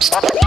Stop.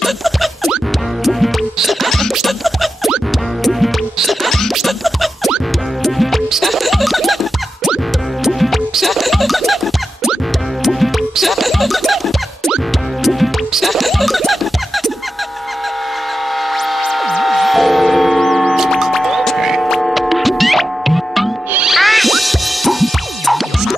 Stop! Stop! Stop!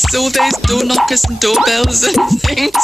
Yes, all those door knockers and doorbells and things.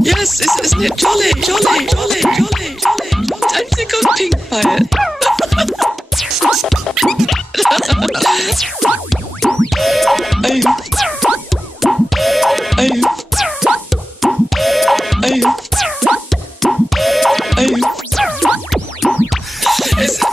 yes, isn't, it jolly, jolly, jolly, jolly, jolly? Don't think I'm pink by it.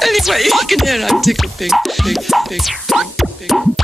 anyway, you can hear I'm tickled pink, pink, pink, pink, pink.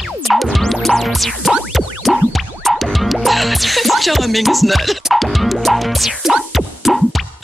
It's charming, isn't it?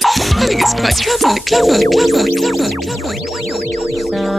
I think it's quite clever, clever, clever, clever, clever, clever, clever.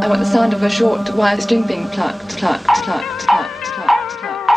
I want the sound of a short wire string being plucked, plucked, plucked, plucked, plucked, plucked,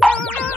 Oh,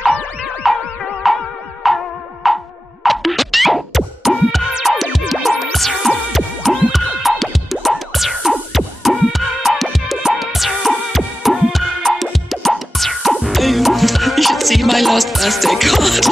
you should see my last birthday card.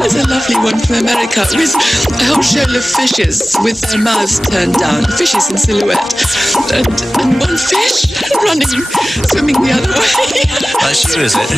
There's a lovely one from America with a whole show of fishes with their mouths turned down, fishes in silhouette, and, and one fish running, swimming the other way. That's you, is it?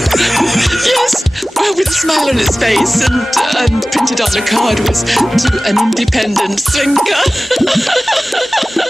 yes, well, with a smile on its face, and, uh, and printed on the card was to an independent thinker.